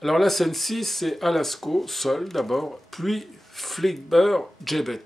Alors la scène 6, c'est Alasco, seul d'abord, puis Fligber Jebet.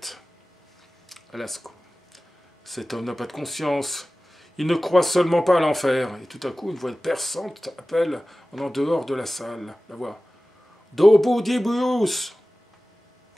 Alasco. Cet homme n'a pas de conscience. Il ne croit seulement pas à l'enfer. Et tout à coup, une voix perçante appelle en dehors de la salle. La voix. Dobodibius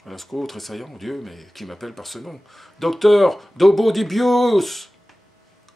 Alasco, tressaillant, Dieu, mais qui m'appelle par ce nom Docteur Dobodibius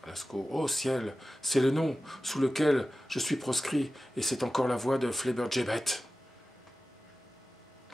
Alasco, oh ciel, c'est le nom sous lequel je suis proscrit, et c'est encore la voix de Fleber Jebet.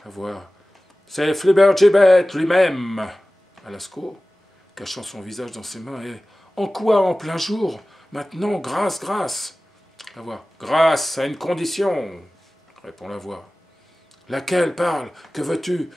La voix. C'est Fleber Jebet lui-même Alasco, cachant son visage dans ses mains, et en quoi en plein jour Maintenant, grâce, grâce? La voix. Grâce à une condition répond la voix. Laquelle parle? Que veux-tu?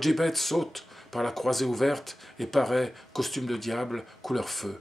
Jebet saute par la croisée ouverte et paraît, costume de diable, couleur feu.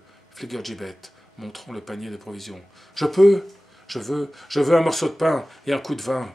Jibet, montrant le panier de provisions. Je peux Je veux Je veux un morceau de pain et un coup de vin.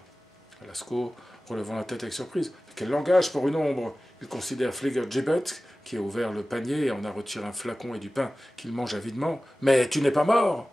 Lascaux, relevant la tête avec surprise. Quel langage pour une ombre Il considère Jibet, qui a ouvert le panier et en a retiré un flacon et du pain qu'il mange avidement. Mais tu n'es pas mort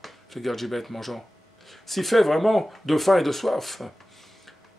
Jibet mangeant. S'il fait vraiment de faim et de soif.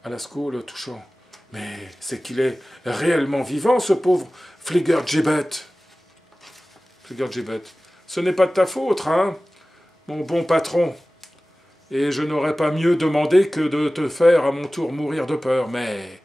Alasco le touchant. Mais c'est qu'il est réellement vivant, ce pauvre Jibet. Jibet. Ce n'est pas de ta faute, hein, mon bon patron. Et je n'aurais pas mieux demandé que de te faire à mon tour mourir de peur. Mais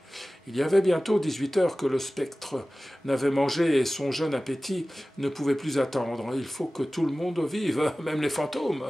il y avait bientôt dix-huit heures que le spectre n'avait mangé et son jeune appétit ne pouvait plus attendre. Il faut que tout le monde vive, même les fantômes.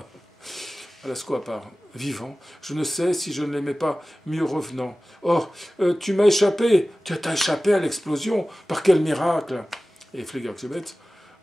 À part. Vivant, je ne sais si je ne l'aimais pas mieux revenant. Oh, euh, tu m'as échappé, tu t'as échappé à l'explosion, par quel miracle? Et bête.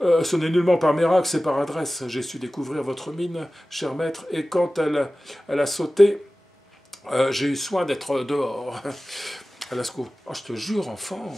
Euh, ce n'est nullement par miracle, c'est par adresse. J'ai su découvrir votre mine, cher maître, et quand elle, a sauté, euh, j'ai eu soin d'être dehors. Alasco, oh, je te jure, enfant,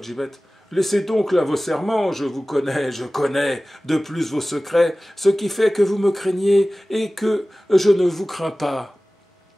Gibet, laissez donc là vos serments, je vous connais, je connais de plus vos secrets, ce qui fait que vous me craignez et que je ne vous crains pas.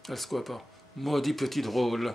Alasco, pas. Maudit petit drôle,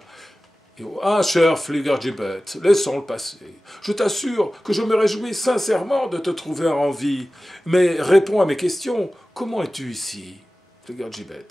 ah, cher Fligergibet, laissons le passer. Je t'assure que je me réjouis sincèrement de te trouver en vie. Mais réponds à mes questions. Comment es-tu ici Fligergibet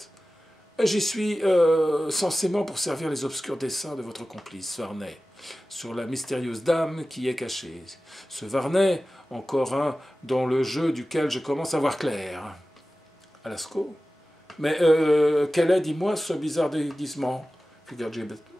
J'y suis euh, censément pour servir les obscurs desseins de votre complice, Varney, sur la mystérieuse dame qui est cachée. Ce Varney, encore un dans le jeu duquel je commence à voir clair. Alasco? Mais euh, quel est, dis-moi, ce bizarre déguisement Fligergibet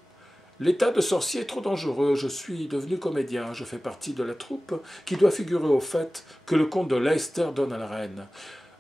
L'état de sorcier est trop dangereux. Je suis devenu comédien. Je fais partie de la troupe qui doit figurer au fait que le comte de Leicester donne à la reine.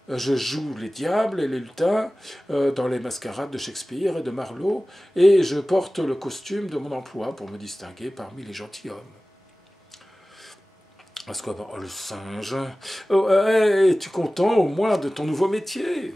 Je joue les diables et les lutins euh, dans les mascarades de Shakespeare et de Marlowe, et je porte le costume de mon emploi pour me distinguer parmi les gentilshommes. Oh, le singe oh, Es-tu content au moins de ton nouveau métier?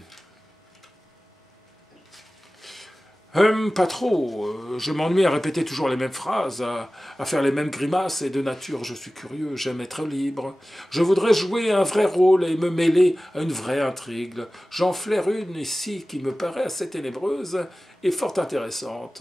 Hum, pas trop. Euh, je m'ennuie à répéter toujours les mêmes phrases, à, faire les mêmes grimaces, et de nature je suis curieux, j'aime être libre. Je voudrais jouer un vrai rôle et me mêler à une vraie intrigue. J'en flaire une ici qui me paraît assez ténébreuse et fort intéressante.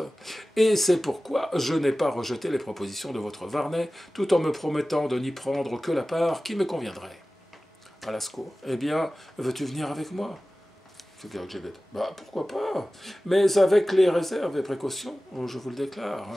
Et c'est pourquoi je n'ai pas rejeté les propositions de votre Varnet, tout en me promettant de n'y prendre que la part qui me conviendrait. Alasco, eh bien, veux-tu venir avec moi? Bah, pourquoi pas? Mais avec les réserves et précautions, oh, je vous le déclare.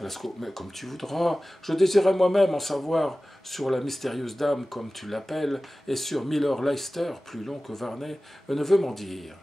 Alasco, mais comme tu voudras, je désirais moi-même en savoir sur la mystérieuse dame, comme tu l'appelles, et sur Miller Leicester, plus long que Varney, ne veut m'en dire.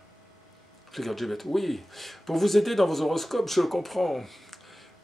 oui, pour vous aider dans vos horoscopes, je le comprends.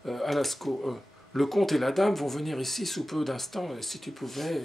Euh, Alasco, euh, le comte et la dame vont venir ici sous peu d'instants, et si tu pouvais.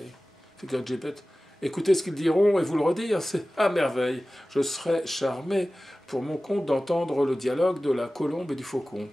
Écoutez ce qu'ils diront et vous le redire, c'est à merveille. Je serais charmé pour mon compte d'entendre le dialogue de la colombe et du faucon.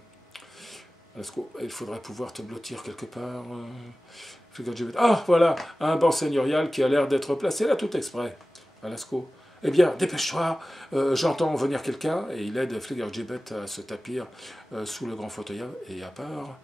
Il faudrait pouvoir te blottir quelque part. Euh, ah, voilà, un banc seigneurial qui a l'air d'être placé là tout exprès. Alasco. Eh bien, dépêche-toi, euh, j'entends venir quelqu'un, et il aide Fligergibet à se tapir euh, sous le grand fauteuil et à part.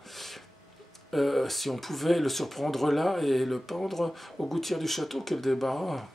Euh, si on pouvait le surprendre là et le pendre aux gouttières du château, quel débarras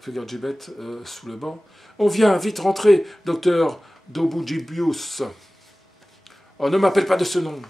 Figure Gibet euh, sous le banc. On vient, vite rentrer, docteur Dobujibius. Oh, ne m'appelle pas de ce nom,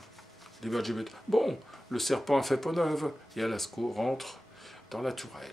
dit Gibet. Bon, le serpent a fait peau neuve, et Alasco rentre dans la tourelle.